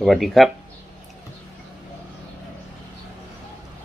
สวัสดีครับ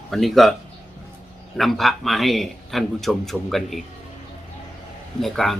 วันนี้ก็นำพระมาให้ท่านผู้ชมชมกันอีก ในการ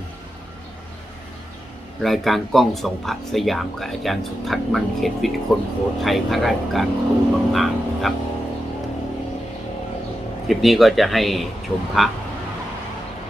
รายการกล้องสองพระสยามกับอาจารย์สุทัศน์มันเขตวิทย์คนโขไทยข้าราชการครูบำนาญนะครับคลิปนี้ก็จะให้ชมพระ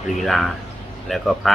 ลีลา แล้วก็พระ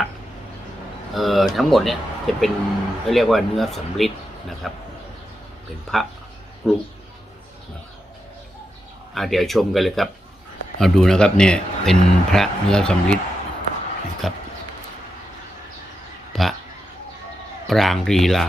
เอ่อทั้งหมดเนี่ยจะเป็นเขาเรียกว่าเนื้อสำริดนะครับ เป็นพระกรุอะเดี๋ยวชมกันเลยครับเอาดูนะครับเนี่ยเป็นพระเนื้อสำริดนะครับ พระปรางลีลา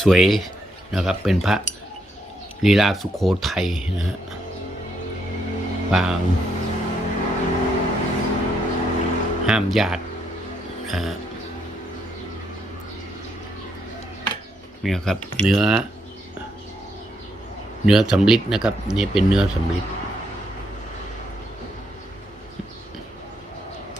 สวยนะครับ เป็นพระลีลาสุโขทัยนะฮะปางห้ามญาตินะฮะ เนี่ยครับ เนื้อ เนื้อสำลิดนะครับ นี่เป็นเนื้อสำลิด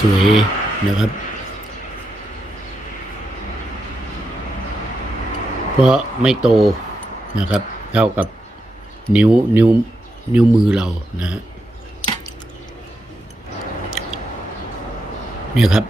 สวยนะครับ เพราะไม่โตนะครับ เท่ากับนิ้วนิ้วนิ้วมือเรานะฮะ เนี่ยครับ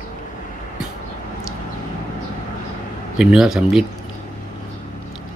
เป็นเนื้อสำลิด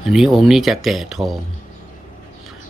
อันนี้องค์นี้จะแก่ทอง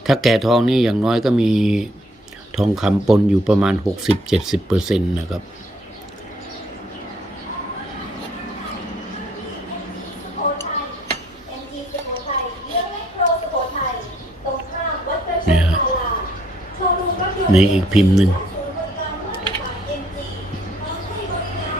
ถ้าแก่ทองนี่อย่างน้อยก็มีทองคำปนอยู่ประมาณหกสิบเจ็ดสิบเปอร์เซ็นต์นะครับสุโขทัยเอ็มทีสุโขทัยเรื่คโครสุโขทัยตรงข้ามวัดกระชเนี่ยนฮะศาลาโชว์รูมรถยนต์ในอีกพิมพ์หนึ่ง ศูนย์บริการมาตรฐานเอ็มจีพร้อมให้บริการ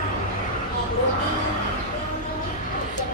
ออกรถดียางน้อย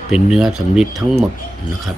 เป็นเนื้อสำริดทั้งหมดนะครับ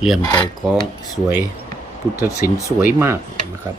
เลี่ยมไก่กองสวยพุทธศิลป์สวยมากนะครับ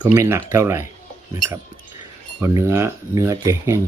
ก็ไม่หนักเท่าไหร่นะครับเพราะเนื้อเนื้อจะแห้ง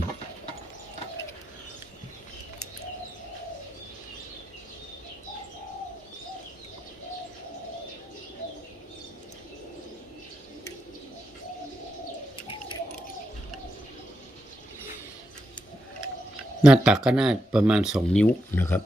หน้าตักก็น่าประมาณสองนิ้วนะครับ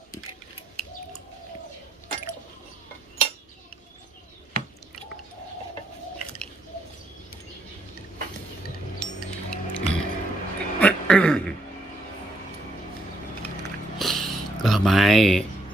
ก็มาให้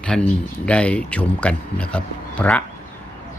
ท่านได้ชมกันนะครับ พระ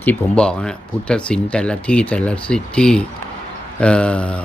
ที่ผมบอกนะพุทธศิลป์แต่ละที่แต่ละสิทธิ์ที่เอ่อ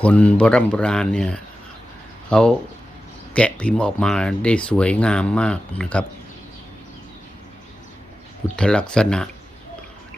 คนบราณโบราณเนี่ยเขา แกะพิมพ์ออกมาได้สวยงามมากนะครับ พุทธลักษณะ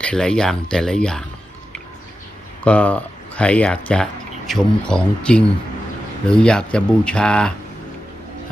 แต่ละอย่างแต่ละอย่าง ก็ใครอยากจะชมของจริง หรืออยากจะบูชา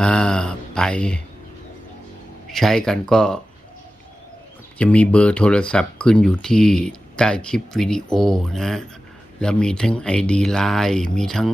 าไปใช้กันก็จะมีเบอร์โทรศัพท์ขึ้นอยู่ที่ใต้คลิปวิดีโอนะ แล้วมีทั้ง ID Line มีทั้ง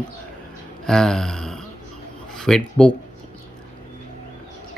เฟ ซบุ๊ก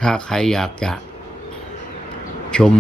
ถ้าใครอยากจะชม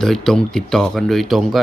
โดยตรงติดต่อกันโดยตรงก็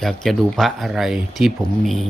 อยากจะดูพระอะไรที่ผมมี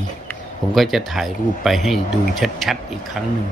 ผมก็จะถ่ายรูปไปให้ดูชัดๆอีกครั้งหนึ่ง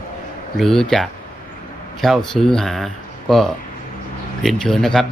หรือจะเช่าซื้อหาก็เรียนเชิญนะครับ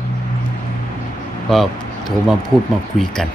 ก็โทรมาพูดมาคุยกัน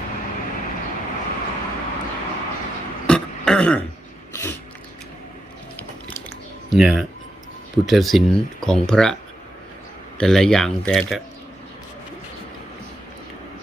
เนี่ยพุทธศิลป์ของพระแต่ละอย่างแต่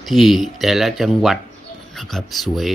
ที่แต่ละจังหวัดนะครับสวย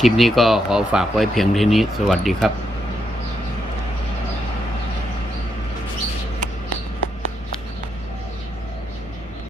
คลิปนี้ก็ขอฝากไว้เพียงเท่านี้ สวัสดีครับ